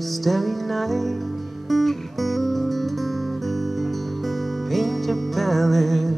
Starry, night. Paint your palette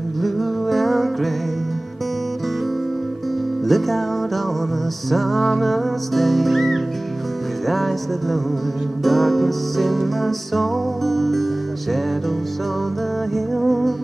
Look out on a summer's day with eyes that glow, darkness in my soul, shadows on the hill.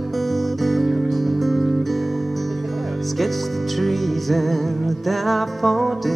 Sketch the trees and the daffodils.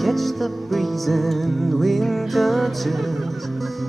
Catch the breeze and winter chills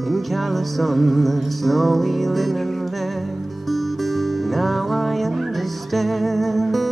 in callous on the snowy linen land. Now I understand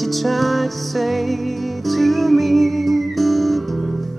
you tried to say to me.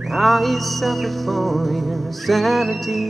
How you suffered for your sanity.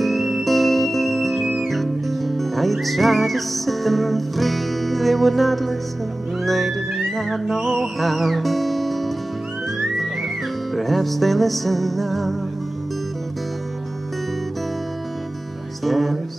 How you tried to set them free. They would not listen, they did not know how. Perhaps they listen now. Starry,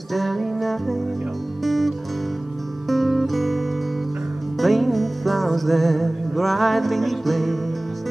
that brightly blaze.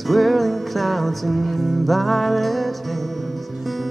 Swirling clouds in violet haze.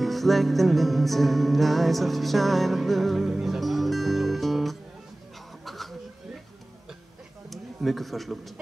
Reflect the mints and eyes of China blue. Mücke verschluckt.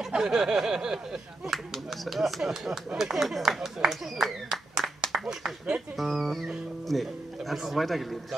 Nee, er hat auch weitergelebt.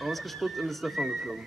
Ausgespuckt und ist davon geflogen.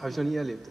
Habe ich noch nie erlebt.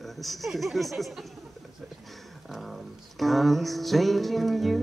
um, colors changing you.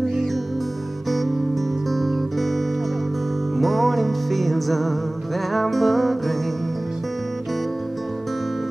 Morning fields of amber grain.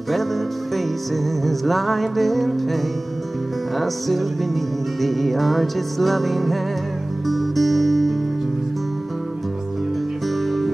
Feathered faces lined in pain. I sit beneath the arch's loving hand.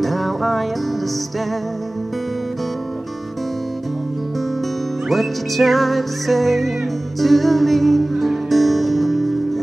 Now I understand what you tried to say to me.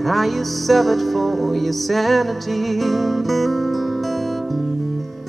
How you suffered for your sanity.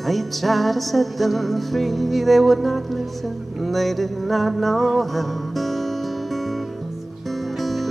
How you tried to set them free. They would not listen, they did not know how.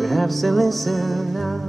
Perhaps they listen now.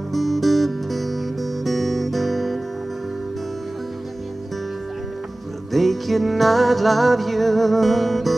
But they could not love you.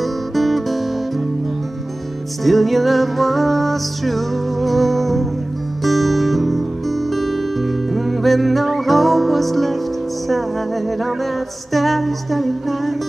Still, your love was true. And when no hope was left inside on that starry, night,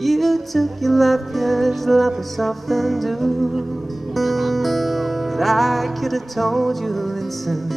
you took your love, cause love was soft and dew. But I could have told you, listen,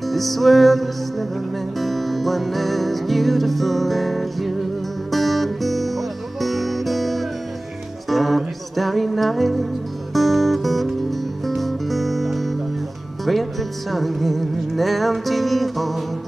this world was never meant one as beautiful as Starry, night. Favorite song in an empty hall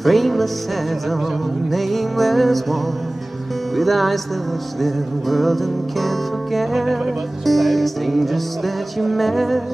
Frameless heads on nameless walls. With eyes that watch the world and can't forget. Strangers that you met.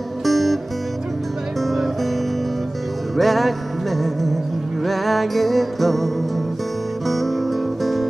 The ragged man ragged clothes.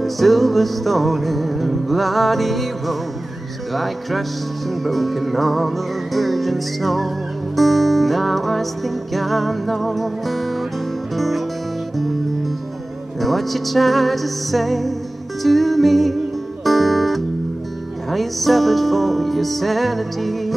The silver stone bloody rose lie crushed and broken on the virgin snow. Now I think I know now what you tried to say to me. How you suffered for your sanity.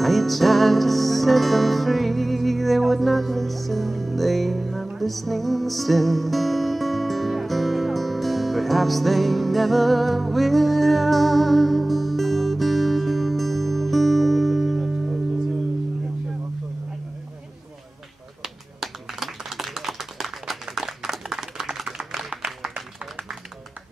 How you tried to set them free. They would not listen. They're not listening still. Perhaps they never will.